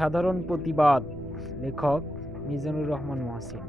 সাধারণ প্রতিবাদ। লেখক মিজানুর রহমান মহাসিন।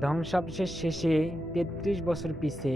ধ্বংসাবশেষ শেষে তেত্রিশ বছর পিছে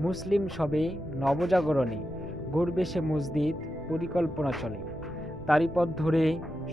মুসলিম সবে নবজাগরণে গড়বে সে মসজিদ পরিকল্পনা চলে। তারই পথ ধরে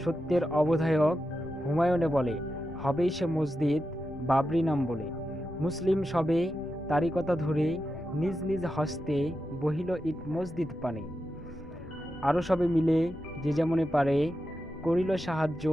সত্যের অবধায়ক হুমায়ুনে বলে, হবেই সে মসজিদ বাবরি নাম বলে। মুসলিম সবে তারই কথা ধরে নিজ নিজ হস্তে বহিল ইট মসজিদ পানে। আরও সবে মিলে যে যেমনে পারে করিল সাহায্য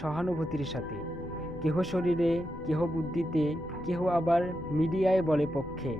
সহানুভূতির সাথে। কেহ শরীরে, কেহ বুদ্ধিতে, কেহ আবার মিডিয়ায় বলে পক্ষে।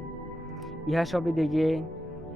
ইহা সবে দেখে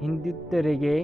হিন্দুত্বে রেগে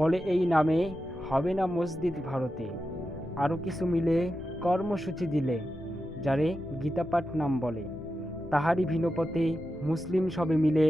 বলে, এই নামে হবে না মসজিদ ভারতে। আরও কিছু মিলে কর্মসূচি দিলে, যারে গীতাপাঠ নাম বলে। তাহারই ভিনপথে মুসলিম সবে মিলে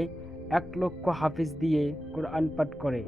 এক লক্ষ হাফিজ দিয়ে কোরআন পাঠ করে।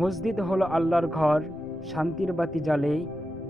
মসজিদ হলো আল্লাহর ঘর, শান্তির বাতি জ্বালে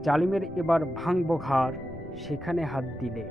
জালিমের এবার ভাঙব ঘাড় সেখানে হাত দিলে।